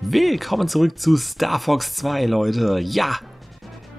Willkommen zurück zu Star Fox 2, Leute. Ja,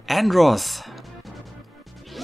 Andros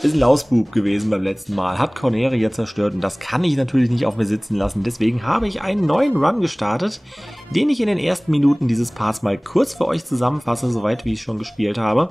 ist ein Lausbub gewesen beim letzten Mal, hat Corneria zerstört und das kann ich natürlich nicht auf mir sitzen lassen. Deswegen habe ich einen neuen Run gestartet, den ich in den ersten Minuten dieses Parts mal kurz für euch zusammenfasse, soweit wie ich schon gespielt habe.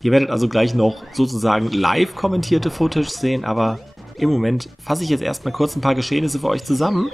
Ihr werdet also gleich noch sozusagen live kommentierte Footage sehen, aber im Moment fasse ich jetzt erstmal kurz ein paar Geschehnisse für euch zusammen.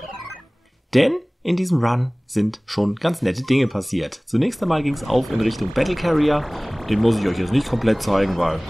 Denn in diesem Run sind schon ganz nette Dinge passiert. Zunächst einmal ging es auf in Richtung Battle Carrier. Den muss ich euch jetzt nicht komplett zeigen, weil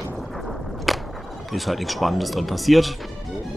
ist halt nichts Spannendes drin passiert.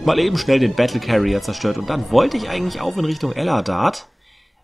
Mal eben schnell den Battle Carrier zerstört und dann wollte ich eigentlich auf in Richtung Eladat,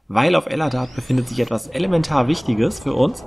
weil auf Eladat befindet sich etwas elementar Wichtiges für uns,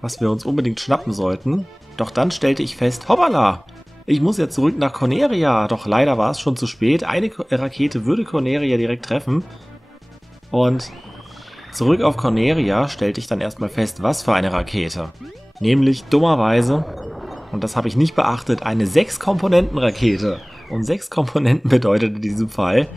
was wir uns unbedingt schnappen sollten. Doch dann stellte ich fest, hoppala, ich muss ja zurück nach Corneria. Doch leider war es schon zu spät. Eine Rakete würde Corneria direkt treffen. Und zurück auf Corneria stellte ich dann erstmal fest, was für eine Rakete. Nämlich dummerweise und das habe ich nicht beachtet, eine 6-Komponenten-Rakete. Und 6 Komponenten bedeutet in diesem Fall,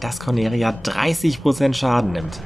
dass Corneria 30% Schaden nimmt.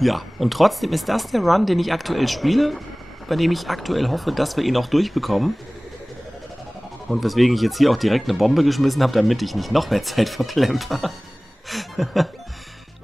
Ja, und trotzdem ist das der Run, den ich aktuell spiele, bei dem ich aktuell hoffe, dass wir ihn auch durchbekommen. Und weswegen ich jetzt hier auch direkt eine Bombe geschmissen habe, damit ich nicht noch mehr Zeit verplemper.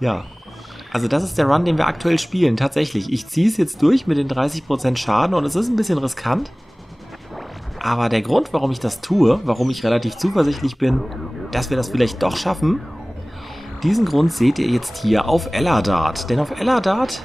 ja, also das ist der Run, den wir aktuell spielen, tatsächlich. Ich ziehe es jetzt durch mit den 30% Schaden und es ist ein bisschen riskant. Aber der Grund, warum ich das tue, warum ich relativ zuversichtlich bin, dass wir das vielleicht doch schaffen, diesen Grund seht ihr jetzt hier auf Eladat. Denn auf Eladat,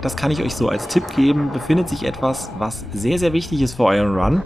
das kann ich euch so als Tipp geben, befindet sich etwas, was sehr, sehr wichtig ist für euren Run.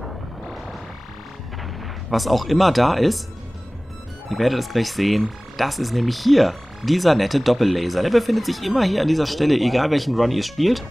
Was auch immer da ist, ihr werdet es gleich sehen, das ist nämlich hier dieser nette Doppellaser. Der befindet sich immer hier an dieser Stelle, egal welchen Run ihr spielt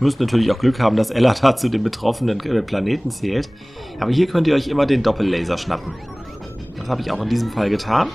müsst natürlich auch Glück haben, dass Elatar zu den betroffenen äh, Planeten zählt. Aber hier könnt ihr euch immer den Doppellaser schnappen. Das habe ich auch in diesem Fall getan.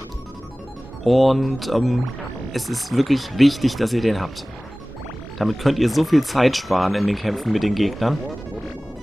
Und ähm, es ist wirklich wichtig, dass ihr den habt. Damit könnt ihr so viel Zeit sparen in den Kämpfen mit den Gegnern.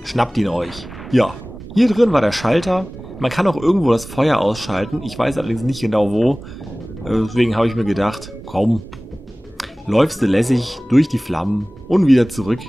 Schnappt ihn euch. Ja, hier drin war der Schalter. Man kann auch irgendwo das Feuer ausschalten. Ich weiß allerdings nicht genau wo. Äh, deswegen habe ich mir gedacht, komm, läufst du lässig durch die Flammen und wieder zurück.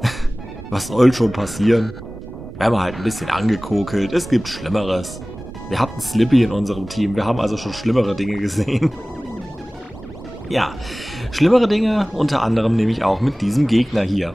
Was soll schon passieren? Wir haben halt ein bisschen angekokelt, es gibt Schlimmeres. Wir hatten Slippy in unserem Team, wir haben also schon schlimmere Dinge gesehen. ja, schlimmere Dinge unter anderem nämlich auch mit diesem Gegner hier.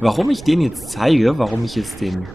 Warum ich den jetzt zeige, warum ich jetzt den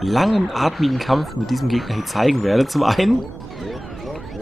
langen, atmigen Kampf mit diesem Gegner hier zeigen werde, zum einen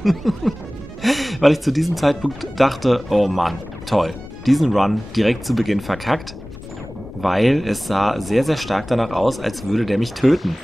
weil ich zu diesem Zeitpunkt dachte, oh Mann, toll, diesen Run direkt zu Beginn verkackt, weil es sah sehr, sehr stark danach aus, als würde der mich töten.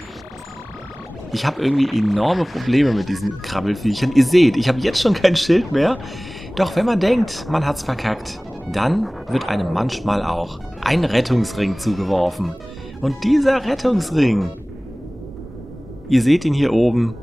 Ich habe irgendwie enorme Probleme mit diesen Krabbelfiechern. Ihr seht, ich habe jetzt schon kein Schild mehr. Doch wenn man denkt, man hat's verkackt, dann wird einem manchmal auch ein Rettungsring zugeworfen. Und dieser Rettungsring, ihr seht ihn hier oben,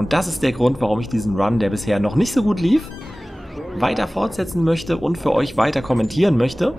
und das ist der Grund, warum ich diesen Run, der bisher noch nicht so gut lief, weiter fortsetzen möchte und für euch weiter kommentieren möchte.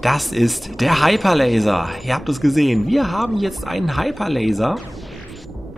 Das ist der Hyperlaser. Ihr habt es gesehen. Wir haben jetzt einen Hyperlaser.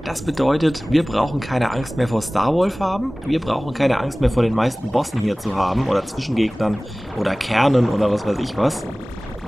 Das bedeutet, wir brauchen keine Angst mehr vor Starwolf haben. Wir brauchen keine Angst mehr vor den meisten Bossen hier zu haben oder Zwischengegnern oder Kernen oder was weiß ich was.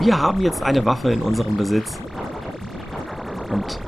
Wir haben jetzt eine Waffe in unserem Besitz. Und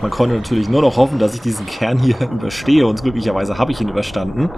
man konnte natürlich nur noch hoffen, dass ich diesen Kern hier überstehe und glücklicherweise habe ich ihn überstanden.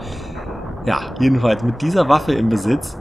Ja, jedenfalls mit dieser Waffe im Besitz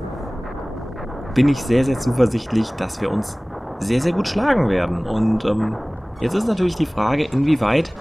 bin ich sehr, sehr zuversichtlich, dass wir uns sehr, sehr gut schlagen werden. Und ähm, jetzt ist natürlich die Frage, inwieweit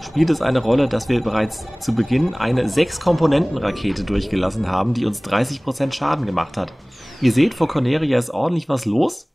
spielt es eine Rolle, dass wir bereits zu Beginn eine 6-Komponenten-Rakete durchgelassen haben, die uns 30% Schaden gemacht hat. Ihr seht, vor Corneria ist ordentlich was los.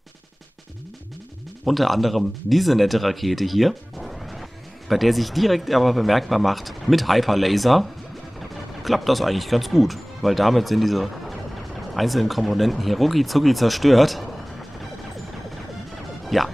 Unter anderem diese nette Rakete hier bei der sich direkt aber bemerkbar macht, mit Hyperlaser klappt das eigentlich ganz gut, weil damit sind diese einzelnen Komponenten hier rucki zucki zerstört. Ja,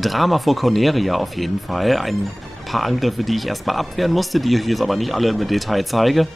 Drama vor Corneria auf jeden Fall. Ein paar Angriffe, die ich erstmal abwehren musste, die ich jetzt aber nicht alle im Detail zeige.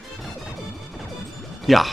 Ja,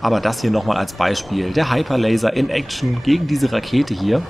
aber das hier nochmal als Beispiel. Der Hyperlaser in Action gegen diese Rakete hier.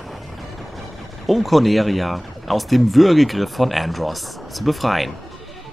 Um Corneria aus dem Würgegriff von Andros zu befreien.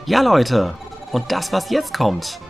Ja Leute, und das was jetzt kommt,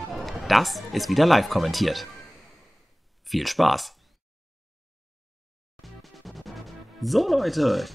das ist wieder live kommentiert. Viel Spaß! So Leute,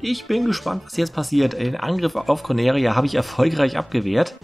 ich bin gespannt, was jetzt passiert. Den Angriff auf Corneria habe ich erfolgreich abgewehrt.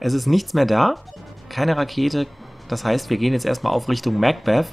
Es ist nichts mehr da, keine Rakete. Das heißt, wir gehen jetzt erstmal auf Richtung Macbeth.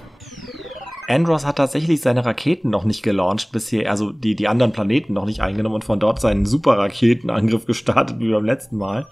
Andros hat tatsächlich seine Raketen noch nicht gelauncht bisher, also die, die anderen Planeten noch nicht eingenommen und von dort seinen Super-Raketenangriff gestartet wie beim letzten Mal.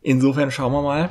Insofern schauen wir mal,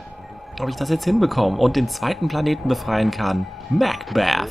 ob ich das jetzt hinbekomme und den zweiten Planeten befreien kann. Macbeth.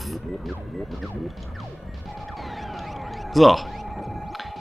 So.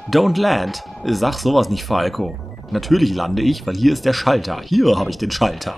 Don't land. Sag sowas nicht, Falco. Natürlich lande ich, weil hier ist der Schalter. Hier habe ich den Schalter.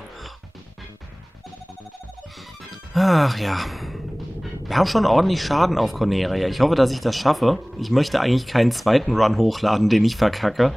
Ach ja. Wir haben schon ordentlich Schaden auf Corneria. Ich hoffe, dass ich das schaffe. Ich möchte eigentlich keinen zweiten Run hochladen, den ich verkacke.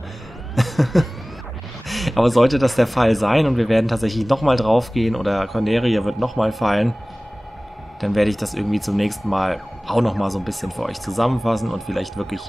Aber sollte das der Fall sein und wir werden tatsächlich nochmal draufgehen oder Corneria wird nochmal fallen, dann werde ich das irgendwie zum nächsten Mal auch nochmal so ein bisschen für euch zusammenfassen und vielleicht wirklich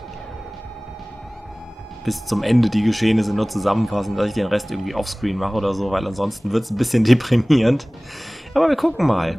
bis zum Ende die Geschehnisse nur zusammenfassen, dass ich den Rest irgendwie offscreen mache oder so, weil ansonsten wird es ein bisschen deprimierend. Aber wir gucken mal.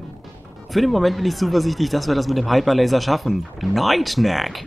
Für den Moment bin ich zuversichtlich, dass wir das mit dem Hyperlaser schaffen. Nightnack.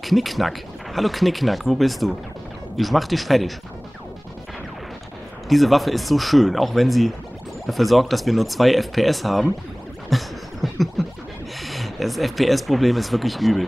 Knickknack. Hallo Knickknack, wo bist du? Ich mach dich fertig. Diese Waffe ist so schön, auch wenn sie dafür sorgt, dass wir nur zwei FPS haben. das FPS-Problem ist wirklich übel.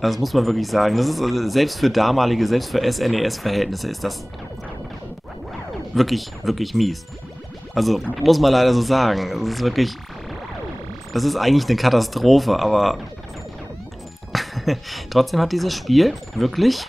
Das muss man wirklich sagen. Das ist also, selbst für damalige, selbst für SNES-Verhältnisse ist das wirklich, wirklich mies. Also muss man leider so sagen. Das ist wirklich das ist eigentlich eine Katastrophe, aber trotzdem hat dieses Spiel wirklich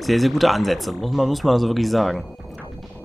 sehr, sehr gute Ansätze, muss man, muss man also wirklich sagen.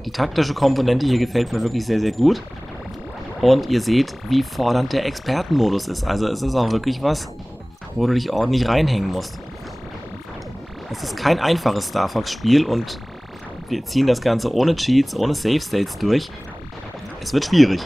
Die taktische Komponente hier gefällt mir wirklich sehr, sehr gut. Und ihr seht, wie fordernd der Expertenmodus ist. Also es ist auch wirklich was, wo du dich ordentlich reinhängen musst. Es ist kein einfaches Star Fox Spiel und wir ziehen das Ganze ohne Cheats, ohne Save States durch. Es wird schwierig.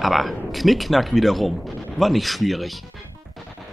Aber Knickknack wiederum war nicht schwierig.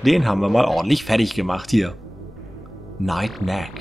Den haben wir mal ordentlich fertig gemacht hier. Night Knack.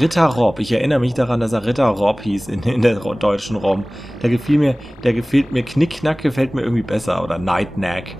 Ritter Rob. Ich erinnere mich daran, dass er Ritter Rob hieß in, in der deutschen ROM. Der gefiel mir, der gefällt mir Knickknack gefällt mir irgendwie besser. Oder Night Knack.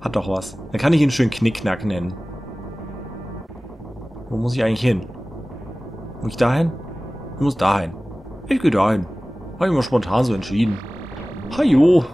Hat doch was. Dann kann ich ihn schön Knickknack nennen. Wo muss ich eigentlich hin? Muss ich dahin? Ich muss dahin. Ich gehe dahin. Habe ich mal spontan so entschieden. Hajo.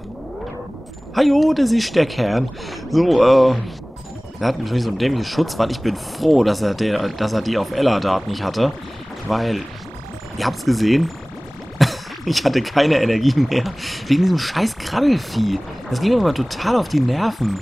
Hajo, das ist der Kern. So, äh... Er hat natürlich so ein dämliches Schutzwand. Ich bin froh, dass er, der, dass er die auf Eladat nicht hatte. Weil, ihr habt es gesehen, ich hatte keine Energie mehr. Wegen diesem scheiß Krabbelvieh. Das ging mir aber total auf die Nerven.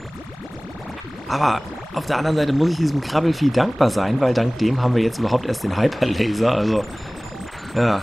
Aber auf der anderen Seite muss ich diesem Krabbelvieh dankbar sein, weil dank dem haben wir jetzt überhaupt erst den Hyperlaser. Also, ja,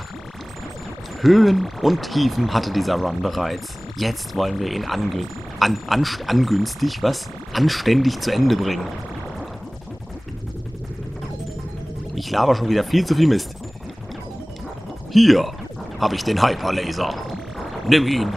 Höhen und Tiefen hatte dieser Run bereits. Jetzt wollen wir ihn angün an, an, angünstig, was? Anständig zu Ende bringen. Ich laber schon wieder viel zu viel Mist. Hier habe ich den Hyperlaser. Nimm ihn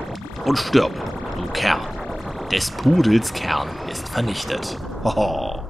und stirb, du Kern. Des Pudels Kern ist vernichtet. Hoho.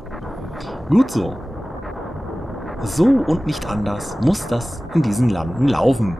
Gut so. So und nicht anders muss das in diesen Landen laufen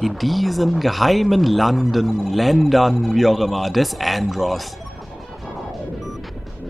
in diesen geheimen Landen, Ländern, wie auch immer, des Andros.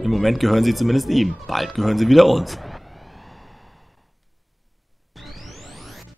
Im Moment gehören sie zumindest ihm. Bald gehören sie wieder uns.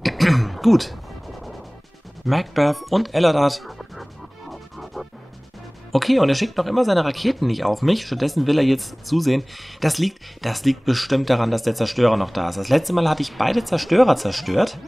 Gut. Macbeth und Eladat. Okay, und er schickt noch immer seine Raketen nicht auf mich. Stattdessen will er jetzt zusehen. Das liegt, das liegt bestimmt daran, dass der Zerstörer noch da ist. Das letzte Mal hatte ich beide Zerstörer zerstört.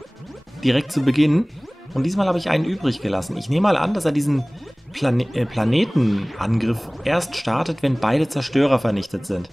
Direkt zu Beginn. Und diesmal habe ich einen übrig gelassen. Ich nehme mal an, dass er diesen Plane äh, Planetenangriff erst startet, wenn beide Zerstörer vernichtet sind.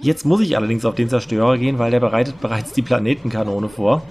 Jetzt muss ich allerdings auf den Zerstörer gehen, weil der bereitet bereits die Planetenkanone vor.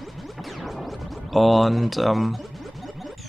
Und, ähm...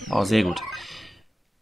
Oh, sehr gut.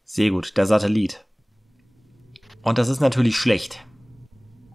Sehr gut, der Satellit. Und das ist natürlich schlecht.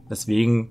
Deswegen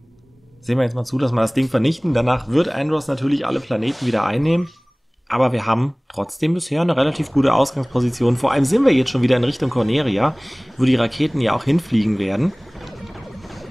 sehen wir jetzt mal zu, dass wir das Ding vernichten. Danach wird Andros natürlich alle Planeten wieder einnehmen. Aber wir haben trotzdem bisher eine relativ gute Ausgangsposition. Vor allem sind wir jetzt schon wieder in Richtung Corneria, wo die Raketen ja auch hinfliegen werden.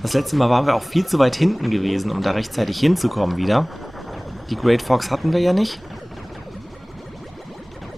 Das letzte Mal waren wir auch viel zu weit hinten gewesen, um da rechtzeitig hinzukommen wieder. Die Great Fox hatten wir ja nicht.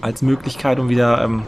als Möglichkeit, um wieder ähm,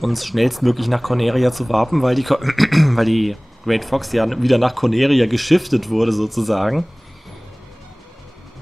uns schnellstmöglich nach Corneria zu warpen, weil die, weil die Great Fox ja wieder nach Corneria geschiftet wurde sozusagen.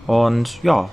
Und ja,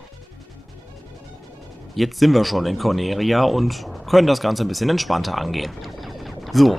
jetzt sind wir schon in Corneria und können das Ganze ein bisschen entspannter angehen. So,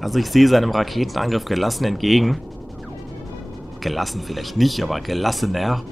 also ich sehe seinem Raketenangriff gelassen entgegen. Gelassen vielleicht nicht, aber gelassener.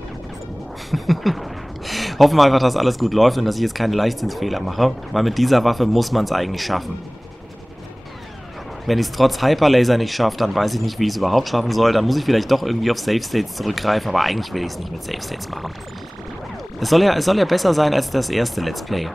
Hoffen wir einfach, dass alles gut läuft und dass ich jetzt keine Leichtsinnsfehler mache, weil mit dieser Waffe muss man es eigentlich schaffen. Wenn ich es trotz Hyperlaser nicht schaffe, dann weiß ich nicht, wie ich es überhaupt schaffen soll. Dann muss ich vielleicht doch irgendwie auf Safe States zurückgreifen, aber eigentlich will ich es nicht mit Safe States machen. Es soll, ja, es soll ja besser sein als das erste Let's Play.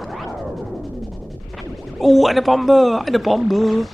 Oh, eine Bombe! Eine Bombe!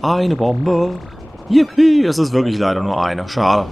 Eine Bombe! Yippie! Es ist wirklich leider nur eine. Schade.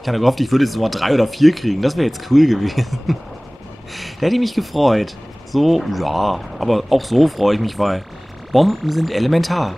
Ich hatte gehofft, ich würde jetzt Nummer drei oder vier kriegen. Das wäre jetzt cool gewesen. da hätte ich mich gefreut. So, ja. Aber auch so freue ich mich, weil Bomben sind elementar.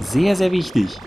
Sehr, sehr wichtig.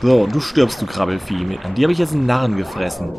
So, du stirbst, du Krabbelvieh. An dir habe ich jetzt einen Narren gefressen.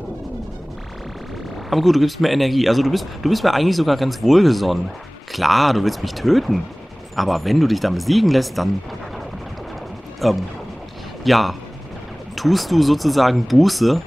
Aber gut, du gibst mir Energie. Also du bist, du bist mir eigentlich sogar ganz wohlgesonnen. Klar, du willst mich töten. Aber wenn du dich dann besiegen lässt, dann... Ähm, ja, tust du sozusagen Buße,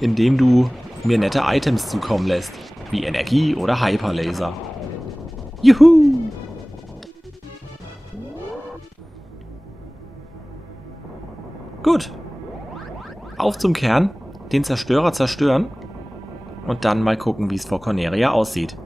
indem du mir nette Items zukommen lässt, wie Energie oder Hyperlaser. Juhu! Gut. Auf zum Kern, den Zerstörer zerstören und dann mal gucken, wie es vor Corneria aussieht.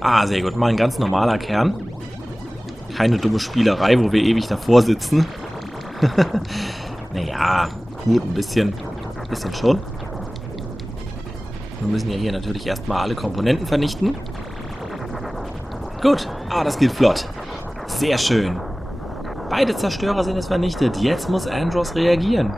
Ah, sehr gut. Mal ein ganz normaler Kern keine dumme Spielerei, wo wir ewig davor sitzen. naja, gut, ein bisschen, ein bisschen schon. Wir müssen ja hier natürlich erstmal alle Komponenten vernichten. Gut, ah, das geht flott. Sehr schön. Beide Zerstörer sind jetzt vernichtet. Jetzt muss Andros reagieren.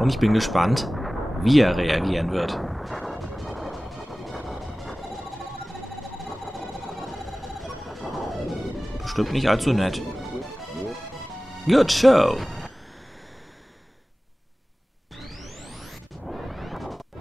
Und ich bin gespannt, wie er reagieren wird. bestimmt nicht allzu nett. Good show.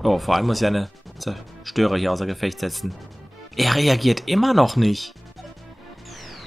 Oh, vor allem muss ich eine Zerstörer hier außer Gefecht setzen. Er reagiert immer noch nicht.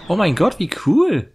Oh mein Gott, wie cool.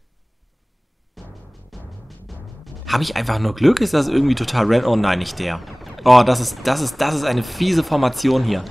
Habe ich einfach nur Glück? Ist das irgendwie total random? Oh nein, nicht der. Oh, das ist, das ist, das ist eine fiese Formation hier.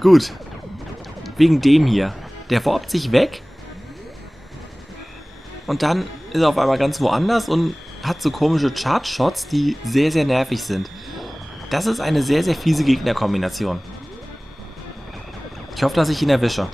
Gut. Wegen dem hier. Der warbt sich weg und dann ist er auf einmal ganz woanders und hat so komische Charge-Shots, die sehr, sehr nervig sind. Das ist eine sehr, sehr fiese Gegnerkombination. Ich hoffe, dass ich ihn erwische.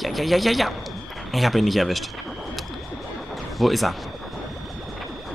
Ja, ja, ja, ja, ja. Ich habe ihn nicht erwischt. Wo ist er?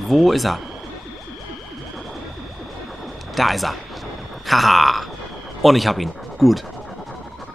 Wo ist er? Da ist er. Haha. Und ich habe ihn. Gut.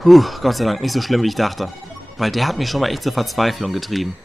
Puh, Gott sei Dank, nicht so schlimm, wie ich dachte. Weil der hat mich schon mal echt zur Verzweiflung getrieben.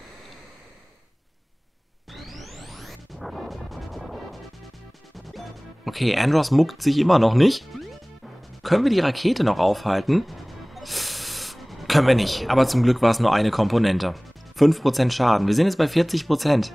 Okay, Andros muckt sich immer noch nicht. Können wir die Rakete noch aufhalten? Können wir nicht, aber zum Glück war es nur eine Komponente. 5% Schaden. Wir sind jetzt bei 40%.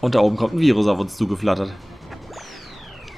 Und da oben kommt ein Virus auf uns zugeflattert.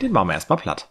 Den machen wir erstmal platt.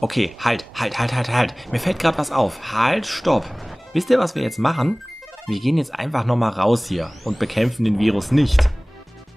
Okay, halt, halt, halt, halt, halt. Mir fällt gerade was auf. Halt, stopp. Wisst ihr, was wir jetzt machen? Wir gehen jetzt einfach nochmal raus hier und bekämpfen den Virus nicht.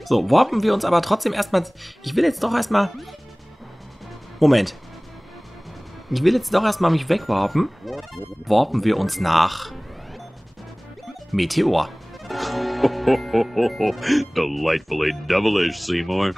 So, warpen wir uns aber trotzdem erstmal... Ich will jetzt doch erstmal... Moment. Ich will jetzt doch erstmal mich wegwarpen. Warpen wir uns nach... Meteor. Delightfully devilish, Seymour.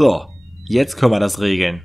So, jetzt können wir das regeln.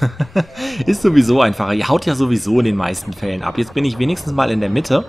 ist sowieso einfacher. Ihr haut ja sowieso in den meisten Fällen ab. Jetzt bin ich wenigstens mal in der Mitte.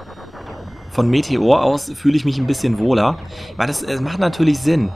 Von Meteor aus fühle ich mich ein bisschen wohler. Weil das, das macht natürlich Sinn.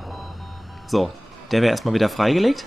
So, der wäre erstmal wieder freigelegt.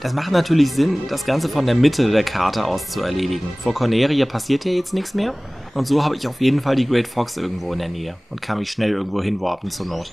Das macht natürlich Sinn, das Ganze von der Mitte der Karte aus zu erledigen. Vor Corneria passiert ja jetzt nichts mehr. Und so habe ich auf jeden Fall die Great Fox irgendwo in der Nähe. Und kann mich schnell irgendwo hinwarpen zur Not.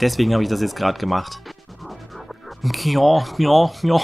Deswegen habe ich das jetzt gerade gemacht. Ja, ja, ja.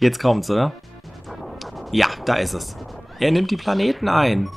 Jetzt kommt's, oder? Ja, da ist es. Er nimmt die Planeten ein.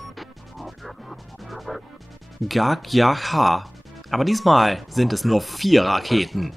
Gagyaha. Aber diesmal sind es nur vier Raketen.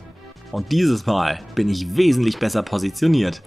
Und dieses Mal bin ich wesentlich besser positioniert.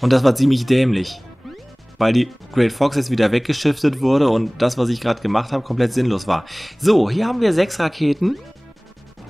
Und das war ziemlich dämlich. Weil die Great Fox jetzt wieder weggeschiftet wurde und das, was ich gerade gemacht habe, komplett sinnlos war. So, hier haben wir sechs Raketen.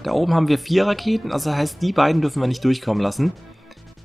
Da oben haben wir vier Raketen, also das heißt, die beiden dürfen wir nicht durchkommen lassen.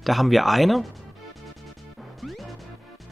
Da haben wir eine.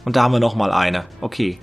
Und da haben wir nochmal eine. Okay.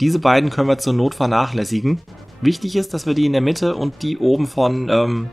Diese beiden können wir zur Not vernachlässigen. Wichtig ist, dass wir die in der Mitte und die oben von ähm,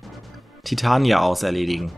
Titania aus erledigen.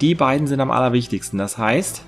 Die beiden sind am allerwichtigsten. Das heißt...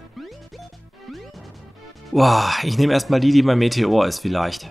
Boah, ich nehme erstmal die, die beim Meteor ist vielleicht.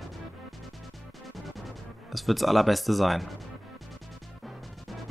Das wird das allerbeste sein.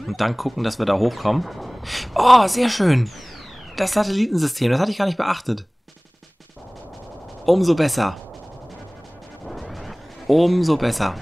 Und dann gucken, dass wir da hochkommen. Oh, sehr schön. Das Satellitensystem, das hatte ich gar nicht beachtet. Umso besser. Umso besser.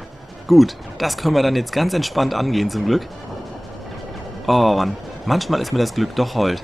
Gut, das können wir dann jetzt ganz entspannt angehen zum Glück. Oh Mann, manchmal ist mir das Glück doch hold.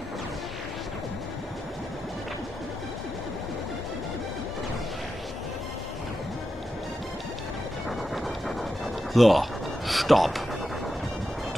So, stopp.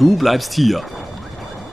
Du bleibst hier.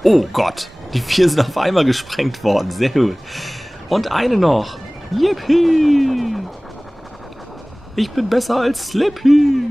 Oh Gott, die vier sind auf einmal gesprengt worden. Sehr gut. Und eine noch. Yippie! Ich bin besser als Slippy.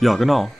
Ja, genau.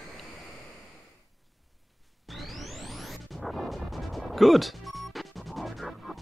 Gut.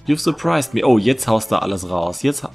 You've surprised me. Oh, jetzt haust du alles raus. Jetzt,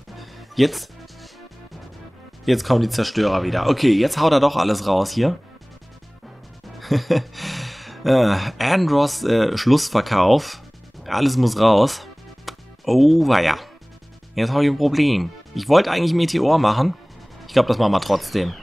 jetzt, jetzt kommen die Zerstörer wieder. Okay, jetzt haut er doch alles raus hier. äh, Andros äh, Schlussverkauf. Alles muss raus. Oh, ja. Jetzt habe ich ein Problem. Ich wollte eigentlich Meteor machen. Ich glaube, das machen wir trotzdem.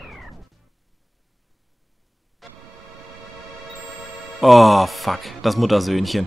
Oh, fuck. Das Muttersöhnchen.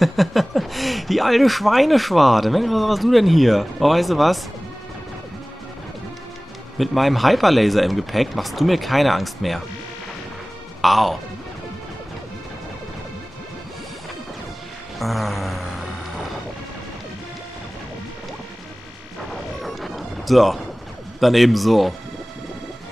Die alte Schweineschwarte. Was machst du denn hier? Oh, weißt du was? Mit meinem Hyperlaser im Gepäck machst du mir keine Angst mehr. Au. Ah. So. Dann eben so.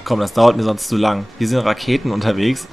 Komm, das dauert mir sonst zu lang. Hier sind Raketen unterwegs.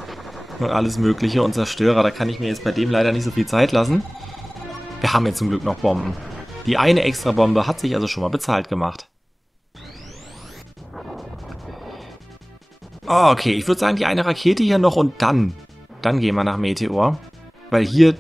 Und alles mögliche und Zerstörer. Da kann ich mir jetzt bei dem leider nicht so viel Zeit lassen. Wir haben jetzt zum Glück noch Bomben. Die eine extra Bombe hat sich also schon mal bezahlt gemacht. Oh, okay. Ich würde sagen, die eine Rakete hier noch und dann. Dann gehen wir nach Meteor. Weil hier,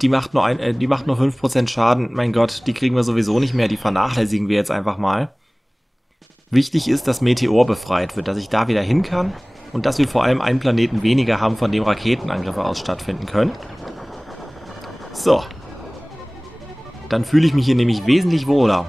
die macht nur, ein, äh, die macht nur 5% Schaden. Mein Gott, die kriegen wir sowieso nicht mehr. Die vernachlässigen wir jetzt einfach mal. Wichtig ist, dass Meteor befreit wird, dass ich da wieder hin kann und dass wir vor allem einen Planeten weniger haben, von dem Raketenangriffe aus stattfinden können. So. Dann fühle ich mich hier nämlich wesentlich wohler.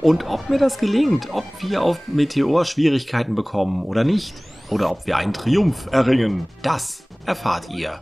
Und ob mir das gelingt, ob wir auf Meteor Schwierigkeiten bekommen oder nicht, oder ob wir einen Triumph erringen, das erfahrt ihr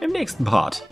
im nächsten Part.